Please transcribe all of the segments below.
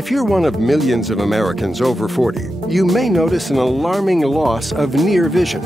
If you're one of millions of Americans over 40, you may notice an alarming loss of near vision,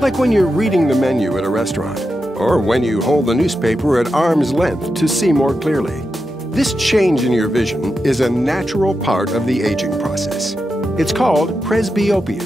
like when you're reading the menu at a restaurant, or when you hold the newspaper at arm's length to see more clearly. This change in your vision is a natural part of the aging process. It's called presbyopia,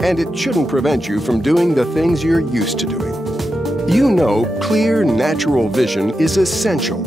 and it shouldn't prevent you from doing the things you're used to doing. You know clear, natural vision is essential.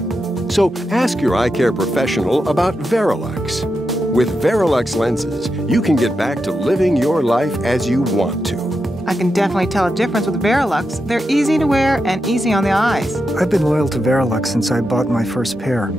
So ask your eye care professional about Varilux. With Varilux lenses, you can get back to living your life as you want to. I can definitely tell a difference with Varilux. They're easy to wear and easy on the eyes. I've been loyal to Varilux since I bought my first pair.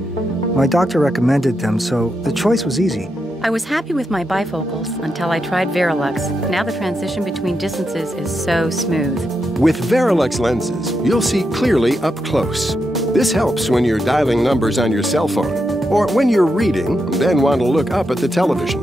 My doctor recommended them, so the choice was easy. I was happy with my bifocals until I tried Varilux. Now the transition between distances is so smooth. With Varilux lenses, you'll see clearly up close. This helps when you're dialing numbers on your cell phone, or when you're reading, then want to look up at the television.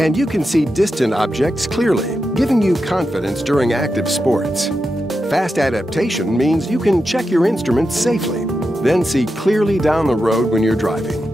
And you can see distant objects clearly, giving you confidence during active sports. Fast adaptation means you can check your instruments safely, then see clearly down the road when you're driving.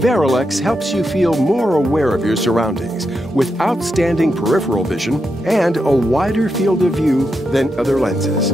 Varilux helps you feel more aware of your surroundings with outstanding peripheral vision and a wider field of view than other lenses.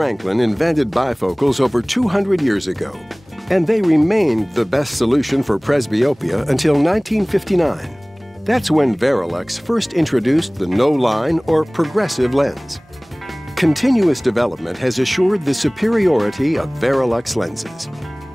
Franklin invented bifocals over 200 years ago, and they remained the best solution for presbyopia until 1959. That's when Varilux first introduced the no-line or progressive lens. Continuous development has assured the superiority of Varilux lenses.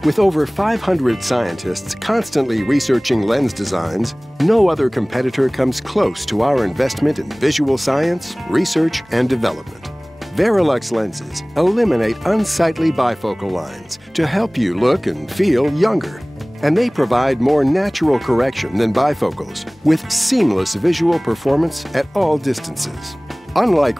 With over 500 scientists constantly researching lens designs, no other competitor comes close to our investment in visual science, research, and development. Varilux lenses eliminate unsightly bifocal lines to help you look and feel younger and they provide more natural correction than bifocals with seamless visual performance at all distances. Unlike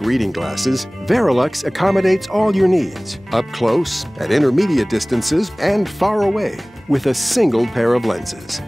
reading glasses, Varilux accommodates all your needs, up close, at intermediate distances, and far away, with a single pair of lenses.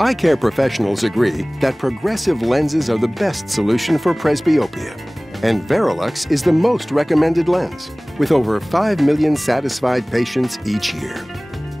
Eye care professionals agree that progressive lenses are the best solution for presbyopia, and Varilux is the most recommended lens, with over 5 million satisfied patients each year.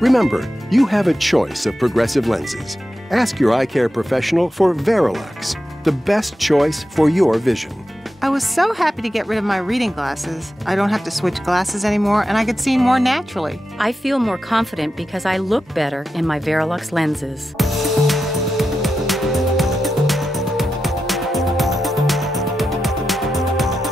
Remember, you have a choice of progressive lenses. Ask your eye care professional for Varilux, the best choice for your vision. I was so happy to get rid of my reading glasses. I don't have to switch glasses anymore, and I could see more naturally. I feel more confident because I look better in my Varilux lenses.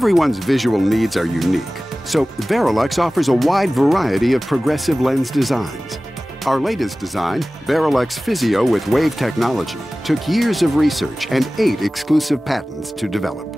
Everyone's visual needs are unique. So Varilux offers a wide variety of progressive lens designs. Our latest design, Varilux Physio with wave technology, took years of research and eight exclusive patents to develop.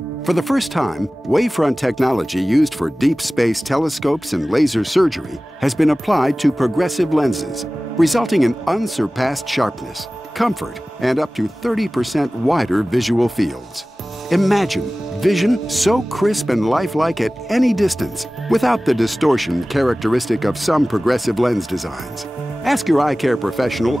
For the first time, wavefront technology used for deep space telescopes and laser surgery has been applied to progressive lenses, resulting in unsurpassed sharpness, comfort, and up to 30% wider visual fields. Imagine vision so crisp and lifelike at any distance without the distortion characteristic of some progressive lens designs. Ask your eye care professional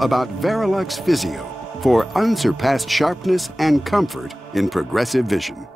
about Varilux Physio for unsurpassed sharpness and comfort in progressive vision.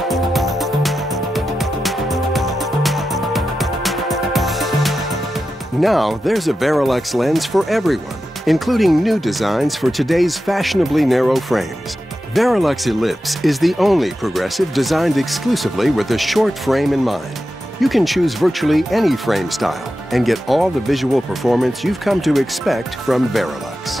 Now, there's a Varilux lens for everyone including new designs for today's fashionably narrow frames. Varilux Ellipse is the only progressive designed exclusively with a short frame in mind. You can choose virtually any frame style and get all the visual performance you've come to expect from Varilux.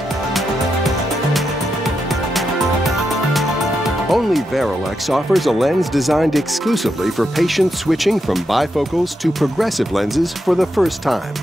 Only Varilux offers a lens designed exclusively for patients switching from bifocals to progressive lenses for the first time.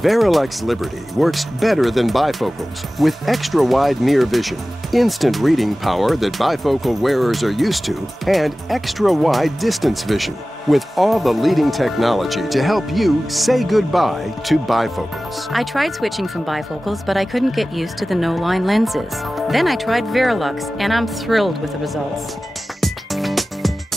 Varilux Liberty works better than bifocals with extra wide near vision, instant reading power that bifocal wearers are used to, and extra wide distance vision with all the leading technology to help you say goodbye to bifocals. I tried switching from bifocals, but I couldn't get used to the no line lenses. Then I tried Varilux, and I'm thrilled with the results.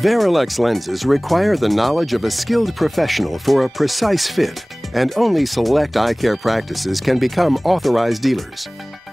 Varilux lenses require the knowledge of a skilled professional for a precise fit, and only select eye care practices can become authorized dealers.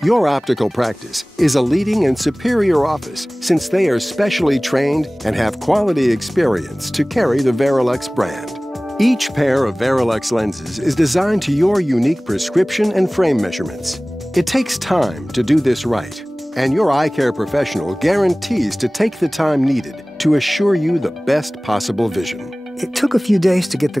Your optical practice is a leading and superior office since they are specially trained and have quality experience to carry the Varilux brand. Each pair of Varilux lenses is designed to your unique prescription and frame measurements. It takes time to do this right, and your eye care professional guarantees to take the time needed to assure you the best possible vision. It took a few days to get the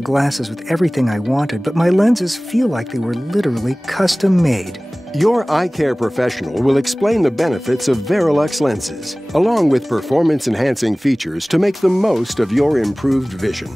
glasses with everything I wanted, but my lenses feel like they were literally custom made. Your eye care professional will explain the benefits of Varilux lenses, along with performance enhancing features to make the most of your improved vision.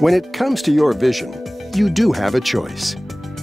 When it comes to your vision, you do have a choice.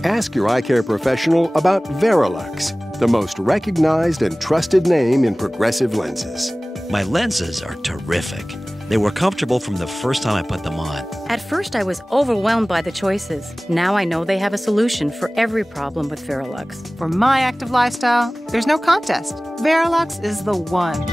Ask your eye care professional about Varilux, the most recognized and trusted name in progressive lenses. My lenses are terrific. They were comfortable from the first time I put them on. At first, I was overwhelmed by the choices. Now I know they have a solution for every problem with Varilux. For my active lifestyle, there's no contest. Varilux is the one.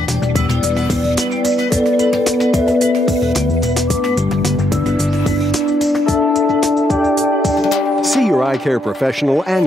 See your eye care professional annually.